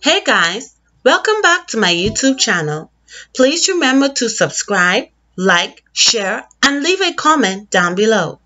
Hey guys, welcome back to my YouTube channel. Please remember to subscribe, like, share, and leave a comment down below.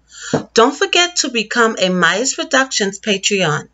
Don't forget to become a Mya's Productions Patreon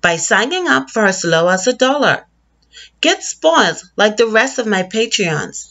by signing up for as low as a dollar. Get spoiled like the rest of my Patreons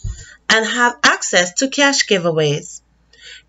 and have access to cash giveaways.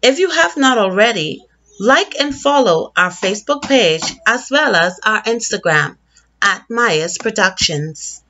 If you have not already, like and follow our Facebook page as well as our Instagram at Mya's Productions.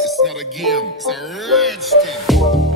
It's not a game, it's a.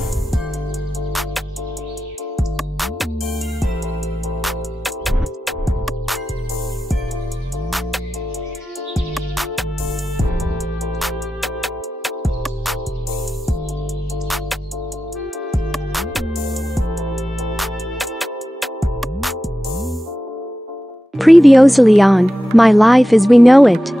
Previously on My Life as We Know It.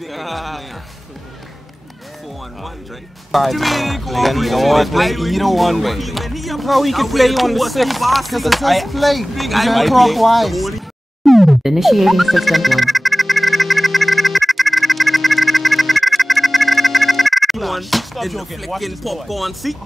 Then you don't want to play either one way. No, he can play on the six. Because it says play. Might clockwise. Initiating system one. one in the flicking popcorn seat.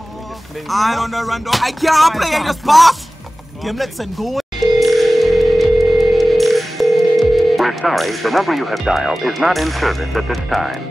I on the run door. I can't play, I just pass. We're sorry, the number you have dialed is not in service at this time.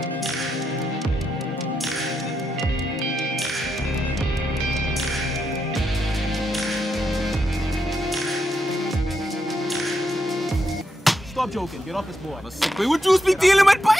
Stop joking. Get off this boy. But what you be dealing with, boy?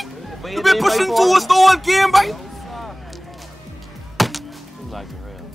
You've been pushing towards the whole game, boy. Who likes it real?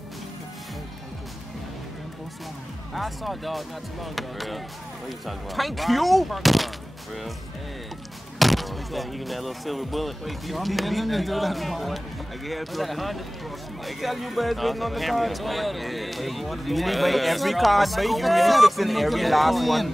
I saw a dog not too long ago. Real? What are you talking about? Thank you. Real? Oh, got- he can that little silver bullet. Do that, man. I can help you. Tell you, boys, waiting on the card. Really, every card, boy, you really every last one.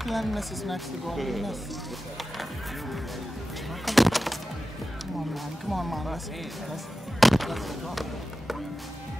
Cleanliness is next to godliness. Come on, man. Come on, man. Let's, let's, let's it.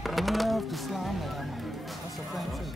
Don't have to slam that, man. That's offensive.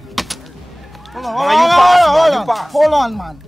Hold on, hold on, hold on, hold on. Hold on, man.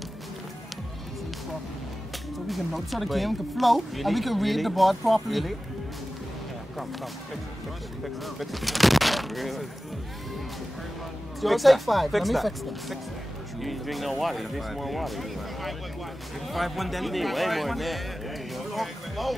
So we can so the game can flow and we can read Really? the board properly. Really? Come, come, fix it, fix it, fix it, fix it. So Fix take five. Fix Let me that. fix them. You need to drink no water. You drink some more water. Five one You need way more than that. There you go.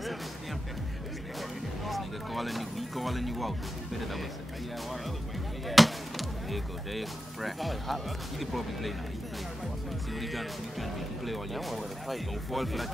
This nigga calling you, we calling you out. Better double set. There you go, there you go, fresh. You can probably play now. You can play. See what he trying to do. He trying to make you play all your That one four. with a fight. Don't fall for that.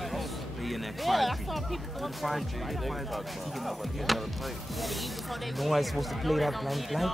Play your next five three. Five three. Five three. Another plate. You know I supposed to play that blank blank?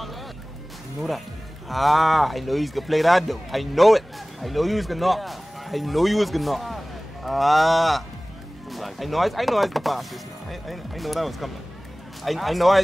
You know that? Ah, I know he's gonna play that though. I know it. I know you was gonna knock. I know you was gonna knock. Ah, I know I, I know I was the pass this now. I, I, I know that was coming. I, I know I,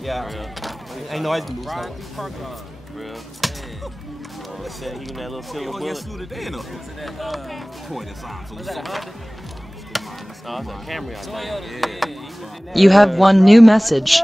yeah, I, I know I was the lose that one. Real? Oh, shit, he can that little silver You gonna get bullet. slew today, you know? Boy, that sounds so. No, it's a Camry I think. You have one new message.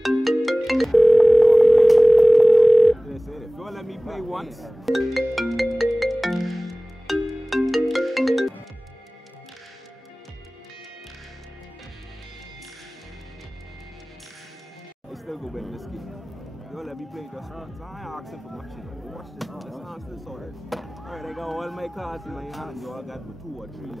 Cards in my hand and you all got two or three left.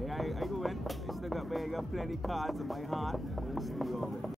Yeah, I, I go in. I still got, I got plenty cards in my hand. Let's see you all in.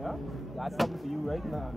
Yeah, got something for you right now.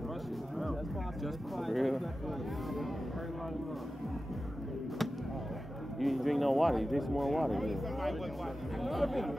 Just Real? You didn't drink no water. You drink some more water.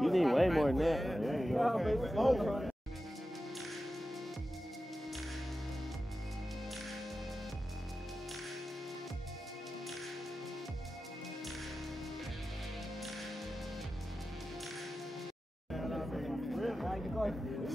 You need way more than that. Man.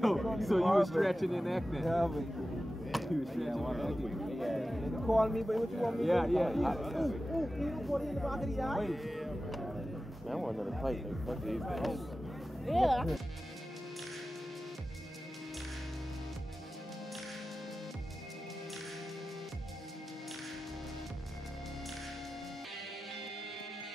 So, so you were stretching and acting neck then? Yeah, but You were stretching your neck. they call me, but what you want me Yeah, to yeah, yeah. Ooh, ooh, you put it in the back of the eye? Man, I want another fight. Like, fuck these guys. Yeah.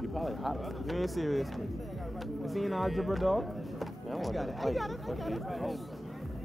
You probably hot. You ain't serious. You seen algebra dog? Man, I want another fight. Like, fuck these guys.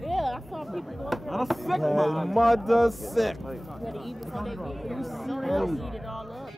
Yeah, I saw people go through I'm sick, Hell, man. mother sick. where they eat before they eat. You know they don't eat it all up.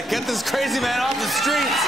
Like, get this crazy man off the streets!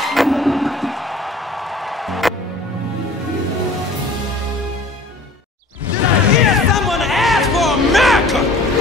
Did I hear someone ask for America?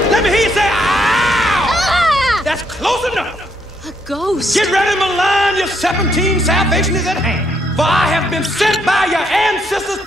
Let me hear you say, ow! Ah! That's close enough! A ghost. Get ready, Milan, your 17 salvation is at hand. For I have been sent by your ancestors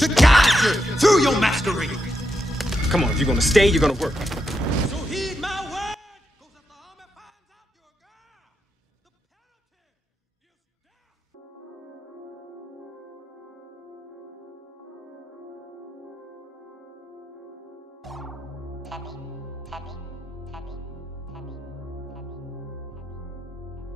to guide you through your masquerade. Come on, if you're gonna stay, you're gonna work.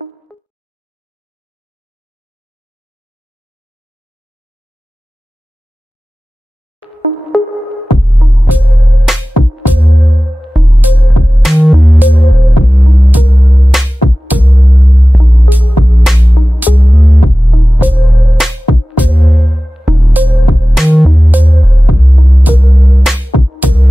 Thank